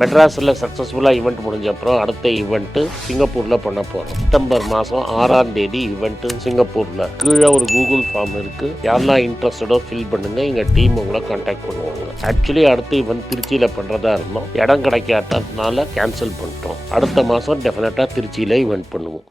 மெட்ராஸில் சக்ஸஸ்ஃபுல்லாக ஈவெண்ட் முடிஞ்ச அப்புறம் அடுத்த ஈவெண்ட்டு சிங்கப்பூரில் பண்ண போகிறோம் செப்டம்பர் மாதம் ஆறாம் தேதி ஈவெண்ட்டு சிங்கப்பூரில். கீழே ஒரு கூகுள் ஃபார்ம் இருக்குது யாரெல்லாம் இன்ட்ரெஸ்டடோ ஃபில் பண்ணுங்கள் எங்கள் டீம் உங்களை கான்டாக்ட் பண்ணுவாங்க. ஆக்சுவலி அடுத்த ஈவெண்ட் திருச்சியில் பண்ணுறதா இருந்தோம். இடம் கிடைக்காததுனால கேன்சல் பண்ணிட்டோம். அடுத்த மாதம் டெஃபினட்டாக திருச்சியில் ஈவெண்ட் பண்ணுவோம்.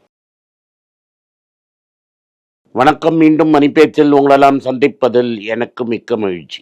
வணக்கம். மீண்டும் மணிப்பேச்சில் உங்களெல்லாம் சந்திப்பதில் எனக்கு மிக்க மகிழ்ச்சி.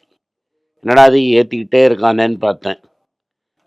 என்னடா அது ஏற்றிக்கிட்டே இருக்கானேன்னு பார்த்தேன்.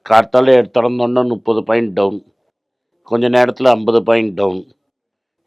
கார்த்தால திறந்தோன்னா முப்பது பாயிண்ட் டவுன் கொஞ்ச நேரத்தில் ஐம்பது பாயிண்ட் டவுன்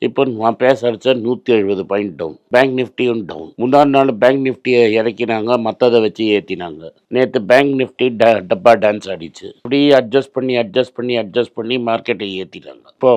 இப்போ நான் பேச அடித்தா நூற்றி எழுபது பாயிண்ட் டவுன் பேங்க் நிஃப்டியும் டவுன் முன்னாடி நாள் பேங்க் நிஃப்டியை இறக்கினாங்க மற்றதை வச்சு ஏற்றினாங்க நேற்று பேங்க் நிஃப்டி ட டப்பா டான்ஸ் ஆடிச்சு. இப்படி அட்ஜஸ்ட் பண்ணி அட்ஜஸ்ட் பண்ணி அட்ஜஸ்ட் பண்ணி மார்க்கெட்டை ஏற்றிட்டாங்க இப்போ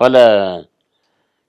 பல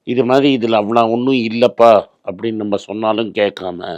இது மாதிரி இதில் அவ்வளோ ஒன்றும் இல்லைப்பா அப்படின்னு நம்ம சொன்னாலும் கேட்காம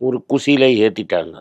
ஒரு குசியில் ஏற்றிட்டாங்க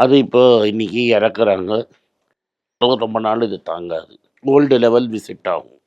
அது இப்போ இன்றைக்கி இறக்குறாங்க. ரொம்ப நாள் இது தாங்காது. கோல்டு லெவல் விசிட் ஆகும்.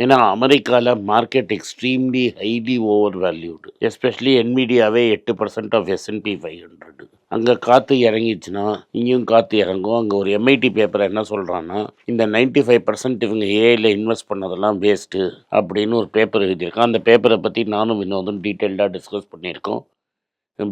ஏன்னா அமெரிக்காவில் market extremely highly over valued especially என்மீடியாவே எட்டு percent of S and P five hundred அங்கே காற்று இறங்கிச்சுன்னா இங்கேயும் காற்று இறங்கும். அங்கே ஒரு எம்ஐடி பேப்பர் என்ன சொல்கிறான்னா இந்த 95% ஃபைவ் பர்சன்ட் இவங்க ஏஐயில் இன்வெஸ்ட் பண்ணதெல்லாம் வேஸ்ட்டு அப்படின்னு ஒரு பேப்பர் எழுதியிருக்கான். அந்த பேப்பரை பற்றி நானும் வினோதும் டீட்டெயில்டாக டிஸ்கஸ் பண்ணியிருக்கோம்.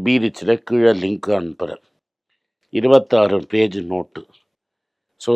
பீரிச்சில் கீழே லிங்க் அனுப்புகிறேன் இருபத்தாறு பேஜ் நோட்டு. ஸோ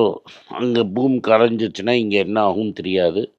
அங்கே பூம் கரைஞ்சிச்சுன்னா இங்கே என்ன ஆகும் தெரியாது.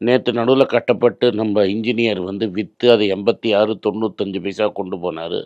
நேற்று நடுவில் கட்டப்பட்டு நம்ம இன்ஜினியர் வந்து விற்று அதை எண்பத்தி ஆறு தொண்ணூத்தஞ்சு பைசா கொண்டு போனார்.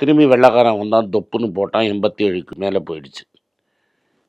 திரும்பி வெள்ளைக்காரன் வந்தான் தொப்புன்னு போட்டான் எண்பத்தி ஏழுக்கு மேலே போயிடுச்சு.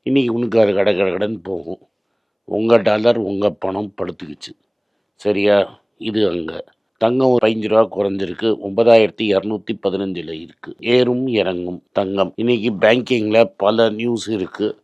இன்றைக்கி உனக்கு அது கடை கடை கடைன்னு போகும். உங்கள் டாலர் உங்கள் பணம் படுத்துக்குச்சு. சரியா? இது அங்கே. தங்கம் ஒரு பதினஞ்சு ரூபா குறைஞ்சிருக்கு. ஒன்பதாயிரத்தி இரநூத்தி பதினஞ்சில் இருக்குது ஏறும் இறங்கும் தங்கம். இன்னைக்கு பேங்கிங்கில் பல நியூஸ் இருக்குது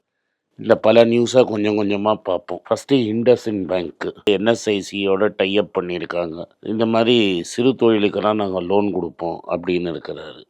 இந்த பல நியூஸை கொஞ்சம் கொஞ்சமாக பார்ப்போம். ஃபஸ்ட்டு இண்டஸ்இன் பேங்க்கு என்எஸ்ஐசியோட டைப் பண்ணியிருக்காங்க. இந்த மாதிரி சிறு தொழிலுக்கெல்லாம் நாங்கள் லோன் கொடுப்போம் அப்படின்னு இருக்கிறாரு.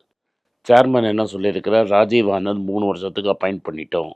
சேர்மன் என்ன சொல்லியிருக்கிறார்? ராஜீவ் ஆனந்த் மூணு வருஷத்துக்கு அப்பாயிண்ட் பண்ணிட்டோம்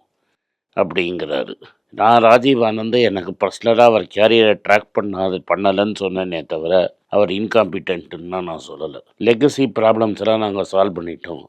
அப்படிங்கிறாரு. நான் ராஜீவ் ஆனந்த் எனக்கு பர்சனலாக அவர் கேரியரை ட்ராக் பண்ணாது பண்ணலைன்னு சொன்னேனே தவிர அவர் இன்காம்பிட்டன்ட்டுன்னா நான் சொல்லலை. லெகசி ப்ராப்ளம்ஸ் எல்லாம் நாங்கள் சால்வ் பண்ணிட்டோம்.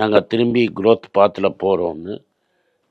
நாங்கள் திரும்பி க்ரோத் பாத்தில் போகிறோம்னு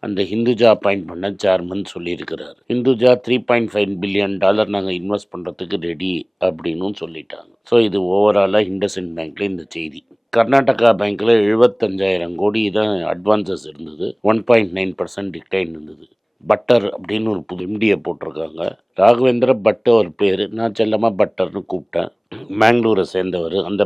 அந்த ஹிந்துஜா அப்பாயிண்ட் பண்ண சேர்மன் சொல்லியிருக்கிறார். Hinduja three point five billion dollar நாங்கள் இன்வெஸ்ட் பண்ணுறதுக்கு ரெடி அப்படின்னு சொல்லிட்டாங்க. ஸோ இது ஓவராலாக இண்டஸ்இன் பேங்க்கில் இந்த செய்தி. கர்நாடகா பேங்க்கில் எழுபத்தஞ்சாயிரம் கோடி தான் அட்வான்சஸ் இருந்தது. One point nine percent decline இருந்தது. பட்டர் அப்படின்னு ஒரு புது எம்டியை போட்டிருக்காங்க. ராகவேந்திர பட்டு ஒரு பேர். நான் செல்லமாக பட்டர்னு கூப்பிட்டேன். மேங்களூரை சேர்ந்தவர். அந்த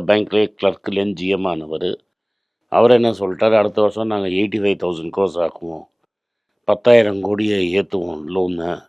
பேங்க்லேயே கிளர்க்லேருந்து ஜிஎம் ஆனவர். அவர் என்ன சொல்லிட்டார்? அடுத்த வருஷம் நாங்கள் எயிட்டி ஃபைவ் தௌசண்ட் க்ரோஸ் ஆக்குவோம். பத்தாயிரம் கோடியை ஏற்றுவோம் லோனை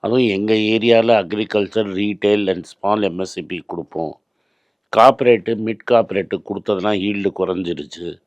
அதுவும் எங்கள் ஏரியாவில் agriculture retail and small MSCB கொடுப்போம். கார்ப்பரேட்டு மிட் கார்ப்பரேட்டு கொடுத்ததெல்லாம் ஈல்டு குறைஞ்சிருச்சு.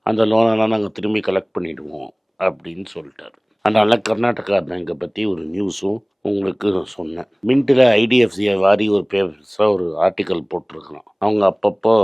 அந்த லோனெல்லாம் நாங்கள் திரும்பி கலெக்ட் பண்ணிவிடுவோம் அப்படின்னு சொல்லிட்டார். அதனால் கர்நாடகா பேங்கை பற்றி ஒரு நியூஸும் உங்களுக்கு சொன்னேன். மின்ட்டில் ஐடிஎஃப்சியை வாரி ஒரு பேப்பர்ஸாக ஒரு ஆர்டிக்கல் போட்டிருக்கலாம் அவங்க அப்பப்போ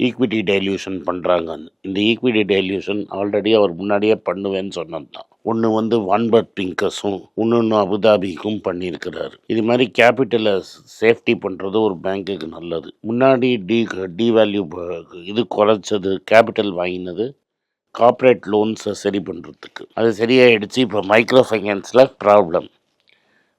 ஈக்விட்டி டைல்யூஷன் பண்ணுறாங்கன்னு இந்த ஈக்விட்டி டைல்யூஷன் ஆல்ரெடி அவர் முன்னாடியே பண்ணுவேன்னு சொன்னது தான் ஒன்று வந்து வான்பர்ட் பிங்கஸும் இன்னொன்று அபுதாபிக்கும் பண்ணியிருக்கிறாரு. இது மாதிரி கேபிட்டலை சேஃப்டி பண்ணுறது ஒரு பேங்க்குக்கு நல்லது. முன்னாடி டி டிவேல்யூ இது குறைச்சது கேபிட்டல் வாங்கினது கார்ப்பரேட் லோன்ஸை சரி பண்ணுறதுக்கு அது சரியாயிடுச்சு இப்போ மைக்ரோ ஃபைனான்ஸில் ப்ராப்ளம்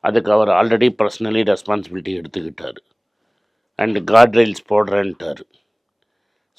அதுக்கு அவர் ஆல்ரெடி பர்சனலி ரெஸ்பான்சிபிலிட்டி எடுத்துக்கிட்டார். அண்ட் காட்ரெயில்ஸ் போடுறேன்ட்டார்.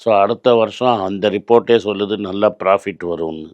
ஸோ அடுத்த வருஷம் அந்த ரிப்போர்ட்டே சொல்லுது நல்லா ப்ராஃபிட் வரும்னு.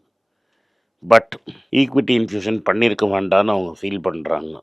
பட் ஈக்விட்டி இன்ஃப்யூஷன் பண்ணியிருக்க வேண்டான்னு அவங்க ஃபீல் பண்ணுறாங்க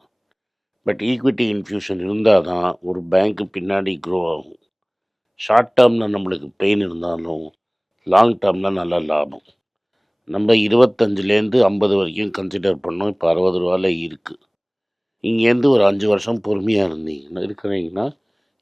பட் ஈக்விட்டி இன்ஃப்யூஷன் இருந்தால் தான் ஒரு பேங்க்கு பின்னாடி க்ரோ ஆகும். ஷார்ட் டேர்மில் நம்மளுக்கு பெயின் இருந்தாலும் லாங் டேர்ம்னால் நல்ல லாபம். நம்ம இருபத்தஞ்சிலேருந்து ஐம்பது வரைக்கும் கன்சிடர் பண்ணோம். இப்போ அறுபது ரூபாயில் இருக்குது இங்கேருந்து ஒரு அஞ்சு வருஷம் பொறுமையாக இருந்தீங்கன்னா இருக்கிறீங்கன்னா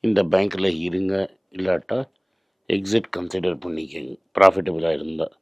இந்த பேங்க்கில் இருங்க. இல்லாட்டா எக்ஸிட் கன்சிடர் பண்ணிக்கங்க. ப்ராஃபிட்டபுளாக இருந்தால்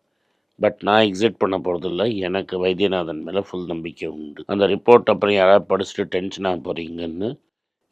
பட் நான் எக்ஸிட் பண்ண போகிறதில்ல எனக்கு வைத்தியநாதன் மேலே ஃபுல் நம்பிக்கை உண்டு. அந்த ரிப்போர்ட் அப்புறம் யாராவது படிச்சுட்டு டென்ஷனாக போகிறீங்கன்னு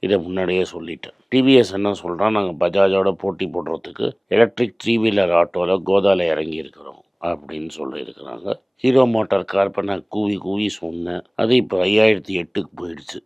இதை முன்னாடியே சொல்லிட்டேன். டிவிஎஸ் என்ன சொல்கிறான் நாங்கள் பஜாஜோட போட்டி போடுறதுக்கு எலக்ட்ரிக் த்ரீ வீலர் ஆட்டோவில் கோதாவில் இறங்கி இருக்கிறோம் அப்படின்னு சொல்லியிருக்கிறாங்க. ஹீரோ மோட்டார் கார்ப்பை நான் கூவி கூவி சொன்னேன். அது இப்போ ஐயாயிரத்தி எட்டுக்கு போயிடுச்சு.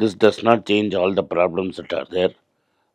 This does not change all the problems that are there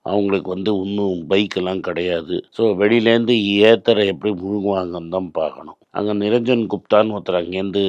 அவங்களுக்கு வந்து இன்னும் பைக்கெல்லாம் கிடையாது. ஸோ வெளியிலேருந்து ஏத்தரை எப்படி முழுங்குவாங்கன்னு தான் பார்க்கணும். அங்கே நிரஞ்சன் குப்தான்னு ஒருத்தர் அங்கேருந்து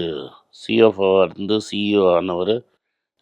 சிஎஃப்ஓ இருந்து சிஇஓ ஆனவர்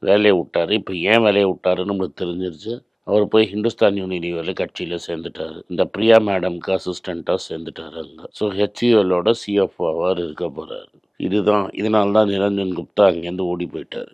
வேலையை விட்டார். இப்போ ஏன் வேலையை விட்டாருன்னு நம்மளுக்கு தெரிஞ்சிருச்சு. அவர் போய் ஹிந்துஸ்தான் யூனிலிவரில் கட்சியில் சேர்ந்துட்டார். இந்த பிரியா மேடம்க்கு அசிஸ்டண்ட்டாக சேர்ந்துட்டார் அங்கே. ஸோ ஹெச்யூஎலோட சிஎஃப்ஓவார் இருக்க போகிறாரு இதுதான் இதனால தான் நிரஞ்சன் குப்தா அங்கேருந்து ஓடி போயிட்டார்.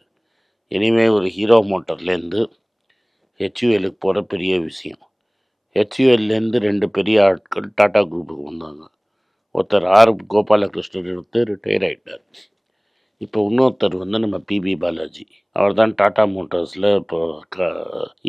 இனிமே ஒரு ஹீரோ மோட்டர்லேருந்து ஹெச்யூஎலுக்கு போகிற பெரிய விஷயம். ஹெச்யூஎல்லேருந்து ரெண்டு பெரிய ஆட்கள் டாடா குரூப்புக்கு வந்தாங்க. ஒருத்தர் ஆர். கோபாலகிருஷ்ணன் எடுத்து ரிட்டையர் ஆகிட்டார் இப்போ இன்னொருத்தர் வந்து நம்ம பிபி பாலாஜி. அவர் தான் டாடா மோட்டார்ஸில் இப்போ க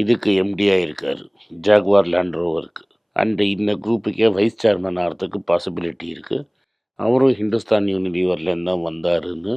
இதுக்கு எம்டியாக இருக்கார் ஜாகுவார் லேண்ட் ரோவருக்கு அண்டு இந்த குரூப்புக்கே வைஸ் சேர்மன் ஆகிறதுக்கு பாசிபிலிட்டி இருக்குது அவரும் ஹிந்துஸ்தான் யூனிலிவர்லேருந்து தான் வந்தாருன்னு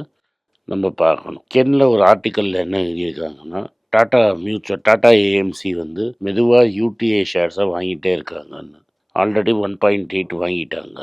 நம்ம பார்க்கணும். கென்னில் ஒரு ஆர்டிக்கலில் என்ன எழுதியிருக்காங்கன்னா டாடா மியூச்சுவல் டாடா ஏஎம்சி வந்து மெதுவாக யூடிஐ ஷேர்ஸை வாங்கிட்டே இருக்காங்கன்னு. ஆல்ரெடி ஒன் பாயிண்ட் எயிட் வாங்கிட்டாங்க.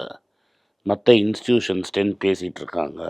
மற்ற இன்ஸ்டியூஷன்ஸ் டென் பேசிகிட்டு இருக்காங்க.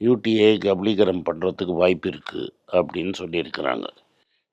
யூடிஐ கபலீகரம் பண்ணுறதுக்கு வாய்ப்பு இருக்குது அப்படின்னு சொல்லியிருக்கிறாங்க.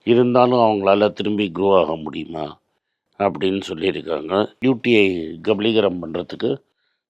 இருந்தாலும் அவங்களால திரும்பி க்ரோ ஆக முடியுமா அப்படின்னு சொல்லியிருக்காங்க. யூடிஐ கபலீகரம் பண்ணுறதுக்கு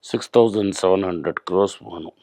six thousand seven hundred crores வேணும்.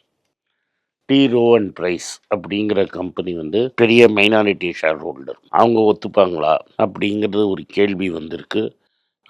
டி ரோ அண்ட் ப்ரைஸ் அப்படிங்கிற கம்பெனி வந்து பெரிய மைனாரிட்டி ஷேர் ஹோல்டர் அவங்க ஒத்துப்பாங்களா அப்படிங்கிறது ஒரு கேள்வி வந்திருக்கு.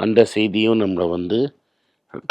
அந்த செய்தியும் நம்மளை வந்து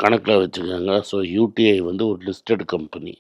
கணக்கில் வச்சுக்கோங்க. ஸோ யூடிஐ வந்து ஒரு லிஸ்டட் கம்பெனி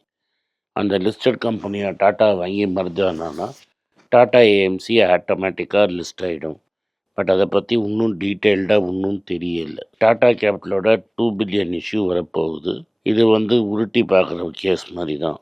அந்த லிஸ்டட் கம்பெனியை டாட்டா வாங்கி மர்ஜானா டாட்டா ஏஎம்சி ஆட்டோமேட்டிக்காக லிஸ்ட் ஆகிடும் பட் அதை பற்றி இன்னும் டீட்டெயில்டாக இன்னும் தெரியல. டாட்டா கேபிட்டலோட டூ பில்லியன் இஷ்யூ வரப்போகுது. இது வந்து உருட்டி பார்க்குற கேஸ் மாதிரி தான்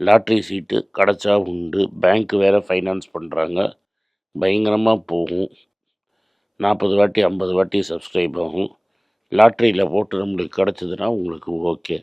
லாட்ரி சீட்டு கிடச்சா உண்டு. பேங்க் வேறு ஃபைனான்ஸ் பண்ணுறாங்க பயங்கரமாக போகும். நாற்பது வாட்டி ஐம்பது வாட்டி சப்ஸ்கிரைப் ஆகும். லாட்ரியில் போட்டு நம்மளுக்கு கிடச்சதுன்னா உங்களுக்கு ஓகே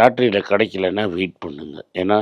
லாட்ரியில் கிடைக்கலன்னா வெயிட் பண்ணுங்க. ஏன்னா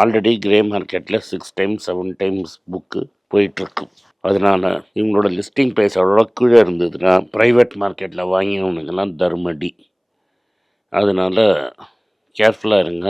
ஆல்ரெடி கிரே மார்க்கெட்டில் six times seven times book போயிட்டுருக்கு. அதனால் இவங்களோட லிஸ்டிங் ப்ரைஸ் அவ்வளோ கீழே இருந்ததுன்னா ப்ரைவேட் மார்க்கெட்டில் வாங்கினவனுங்கெல்லாம் தர்மடி. அதனால் கேர்ஃபுல்லாக இருங்க.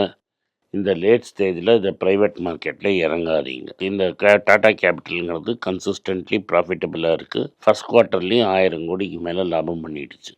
இந்த லேட் ஸ்டேஜில் இந்த ப்ரைவேட் மார்க்கெட்டில் இறங்காதீங்க. இந்த டாடா கேபிட்டலுங்கிறது கன்சிஸ்டன்ட்லி ப்ராஃபிட்டபுளாக இருக்குது ஃபர்ஸ்ட் குவார்ட்டர்லேயும் ஆயிரம் கோடிக்கு மேலே லாபம் பண்ணிடுச்சு.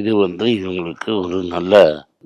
இது வந்து இவங்களுக்கு ஒரு நல்ல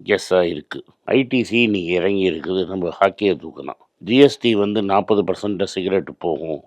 கெஸ்ஸாக இருக்குது ஐடிசி இன்றைக்கி இறங்கி இருக்குது. நம்ம ஹாக்கியை தூக்கலாம் ஜிஎஸ்டி வந்து நாற்பது பர்சன்ட்டு சிகரெட் போகும்.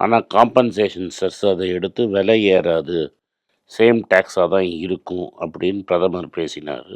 ஆனால் காம்பன்சேஷன் செஸ் அதை எடுத்து விலை ஏறாது. சேம் டேக்ஸாக தான் இருக்கும் அப்படின்னு பிரதமர் பேசினார்.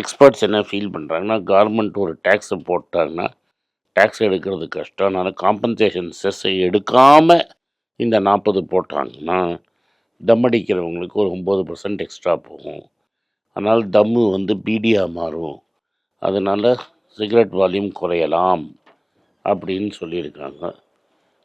எக்ஸ்பர்ட்ஸ் என்ன ஃபீல் பண்ணுறாங்கன்னா கவர்மெண்ட் ஒரு டேக்ஸை போட்டாங்கன்னா டேக்ஸ் எடுக்கிறது கஷ்டம். அதனால் காம்பன்சேஷன் செஸ்ஸை எடுக்காமல் இந்த நாற்பது போட்டாங்கன்னா தம் அடிக்கிறவங்களுக்கு ஒரு ஒம்பது பர்சன்ட் எக்ஸ்ட்ரா போகும். அதனால் தம்மு வந்து பீடியாக மாறும். அதனால் சிகரெட் வால்யூம் குறையலாம் அப்படின்னு சொல்லியிருக்காங்க.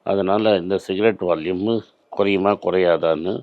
அதனால் இந்த சிகரெட் வால்யூம் குறையுமா குறையாதான்னு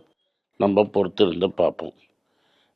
நம்ம பொறுத்து இருந்து பார்ப்போம்.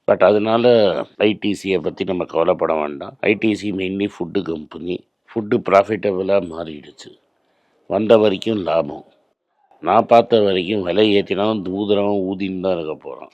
பட் அதனால் ஐடிசியை பற்றி நம்ம கவலைப்பட வேண்டாம். ITC mainly food company food ப்ராஃபிட்டபுளாக மாறிடுச்சு. வந்த வரைக்கும் லாபம். நான் பார்த்த வரைக்கும் விலை ஏற்றினாலும் ஊதுறவன் ஊதின்னு தான் இருக்க போகிறான்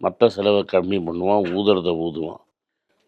மற்ற செலவை கம்மி பண்ணுவான் ஊதுறத ஊதுவான்.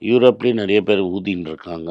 யூரோப்லேயும் நிறைய பேர் ஊதின்னு இருக்காங்க.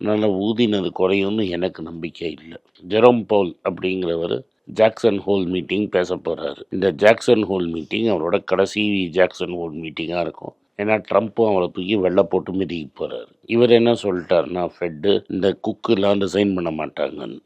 அதனால் ஊதினது குறையும்னு எனக்கு நம்பிக்கை இல்லை. ஜெரோம் பவுல் அப்படிங்கிறவர் ஜாக்சன் ஹோல் மீட்டிங் பேச போகிறாரு இந்த ஜாக்சன் ஹோல் மீட்டிங் அவரோட கடைசி ஜாக்சன் ஹோல் மீட்டிங்காக இருக்கும். ஏன்னா ட்ரம்ப்பும் அவரை தூக்கி வெள்ளை போட்டு மிதிக்க போகிறாரு இவர் என்ன சொல்லிட்டாருன்னா ஃபெட்டு இந்த குக்குலாம் டிசைன் பண்ண மாட்டாங்கன்னு.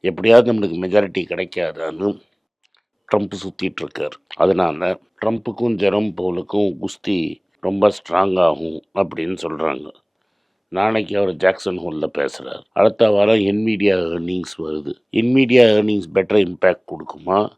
எப்படியாவது நம்மளுக்கு மெஜாரிட்டி கிடைக்காதான்னு ட்ரம்ப் சுற்றிட்டு இருக்கார் அதனால ட்ரம்ப்புக்கும் ஜெரம் போலுக்கும் குஸ்தி ரொம்ப ஸ்ட்ராங் ஆகும் அப்படின்னு சொல்கிறாங்க நாளைக்கு அவர் ஜாக்சன் ஹோலில் பேசுகிறார் அடுத்த வாரம் என்மீடியா ஏர்னிங்ஸ் வருது. என்மீடியா ஏர்னிங்ஸ் பெட்டர் இம்பேக்ட் கொடுக்குமா?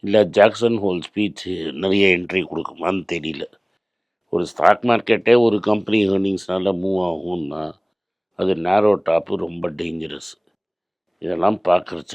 இல்லை ஜாக்சன் ஹோல் ஸ்பீச் நிறைய என்ட்ரி கொடுக்குமான்னு தெரியல. ஒரு ஸ்டாக் மார்க்கெட்டே ஒரு கம்பெனி ஏர்னிங்ஸ்னால மூவ் ஆகும்னா அது நேரோ டாப்பு ரொம்ப டேஞ்சரஸ் இதெல்லாம் பார்க்குறச்ச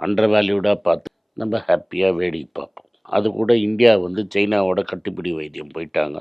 அண்டர் வேல்யூடாக பார்த்து நம்ம ஹாப்பியாக வேடிக்கை பார்ப்போம். அது கூட இந்தியா வந்து சைனாவோட கட்டுப்பிடி வைத்தியம் போயிட்டாங்க.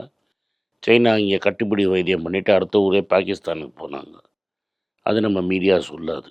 சைனா இங்கே கட்டுப்பிடி வைத்தியம் பண்ணிவிட்டு அடுத்த ஊரே பாகிஸ்தானுக்கு போனாங்க. அது நம்ம மீடியா சொல்லாது.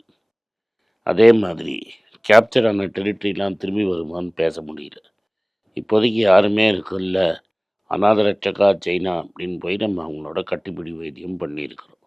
அதே மாதிரி கேப்சர் ஆன டெரிட்டரிலாம் திரும்பி வருமான்னு பேச முடியல. இப்போதைக்கு யாருமே இருக்குல்ல அநாதரட்சகா சைனா அப்படின்னு போய் நம்ம அவங்களோட கட்டுப்பிடி வைத்தியம் பண்ணியிருக்கிறோம்.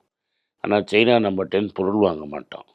ஆனால் சைனா நம்மகிட்டேருந்து பொருள் வாங்க மாட்டோம்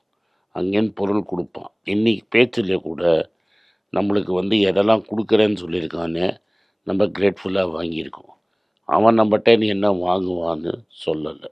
அங்கேருந்து பொருள் கொடுப்பான். இன்னைக்கு பேச்சிலே கூட நம்மளுக்கு வந்து எதெல்லாம் கொடுக்குறேன்னு சொல்லியிருக்கான்னு நம்ம கிரேட்ஃபுல்லாக வாங்கியிருக்கோம். அவன் நம்மகிட்ட நீ என்ன வாங்குவான்னு சொல்லலை.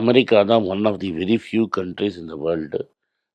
அமெரிக்கா தான் one of the very few countries இந்த வேர்ல்டு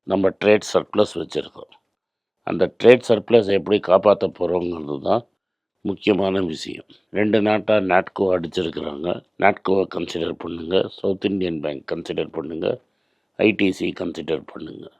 நம்ம ட்ரேட் சர்ப்ளஸ் வச்சுருக்கோம். அந்த ட்ரேட் சர்ப்ளஸ் எப்படி காப்பாற்ற போகிறோங்கிறது தான் முக்கியமான விஷயம். ரெண்டு நாட்டாக நாட்கோ அடிச்சிருக்கிறாங்க. நாட்கோவை கன்சிடர் பண்ணுங்கள் சவுத் இந்தியன் பேங்க் கன்சிடர் பண்ணுங்கள் ஐடிசி கன்சிடர் பண்ணுங்கள்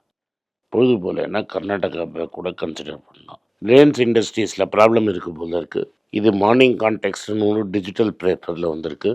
பொழுது போலன்னா கர்நாடகா பேங்க் கூட கன்சிடர் பண்ணலாம். ரிலையன்ஸ் இண்டஸ்ட்ரீஸில் ப்ராப்ளம் இருக்குது போல இருக்குது இது மார்னிங் கான்டெக்ட்னு ஒரு டிஜிட்டல் பேப்பரில் வந்திருக்கு.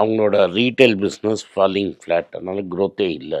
அவங்களோட ரீட்டைல் பிஸ்னஸ் ஃபாலிங் ஃப்ளாட் அதனால் க்ரோத்தே இல்லை.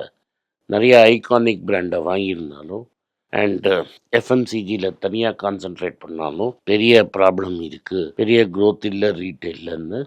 நிறைய ஐகானிக் பிராண்டை வாங்கியிருந்தாலும் அண்டு எஃப்எம்சிஜியில் தனியாக கான்சென்ட்ரேட் பண்ணாலும் பெரிய ப்ராப்ளம் இருக்குது பெரிய க்ரோத் இல்லை ரீட்டைல்லன்னு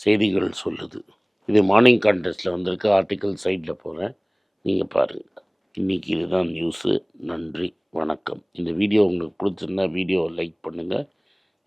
செய்திகள் சொல்லுது. இது மார்னிங் கான்டெஸ்ட்டில் வந்திருக்கு. ஆர்டிக்கல் சைடில் போகிறேன் நீங்கள் பாருங்கள் இன்றைக்கி இதுதான் நியூஸு நன்றி. வணக்கம். இந்த வீடியோ உங்களுக்கு பிடிச்சிருந்தா வீடியோவை லைக் பண்ணுங்கள்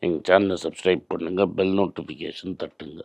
எங்கள் சேனலை சப்ஸ்கிரைப் பண்ணுங்கள் பெல் நோட்டிஃபிகேஷன் தட்டுங்க.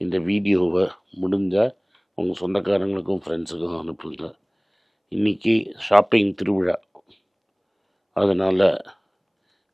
இந்த வீடியோவை முடிஞ்சால் உங்கள் சொந்தக்காரங்களுக்கும் ஃப்ரெண்ட்ஸுக்கும் அனுப்புங்க. இன்றைக்கி ஷாப்பிங் திருவிழா. அதனால்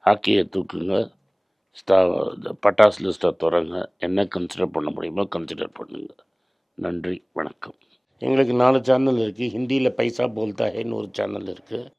ஹாக்கியை தூக்குங்க. ஸ்டா பட்டாசு லிஸ்ட்டை திறங்க என்ன கன்சிடர் பண்ண முடியுமோ கன்சிடர் பண்ணுங்கள் நன்றி வணக்கம். எங்களுக்கு நாலு சேனல் இருக்குது ஹிந்தியில் பைசா போல்தா ஹேன்னு ஒரு சேனல் இருக்குது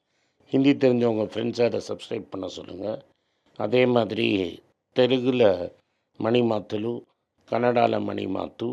ஹிந்தி தெரிஞ்சவங்க ஃப்ரெண்ட்ஸை அதை சப்ஸ்கிரைப் பண்ண சொல்லுங்கள் அதே மாதிரி தெலுங்கில் மணி மாத்தலு கன்னடாவில் மணி மாத்து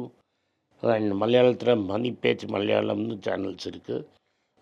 அண்ட் மலையாளத்தில் மணி பேச்சு மலையாளம்னு சேனல்ஸ் இருக்குது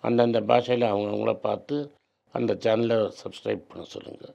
அந்தந்த பாஷையில் அவங்கவுங்கள பார்த்து அந்த சேனலை சப்ஸ்கிரைப் பண்ண சொல்லுங்கள்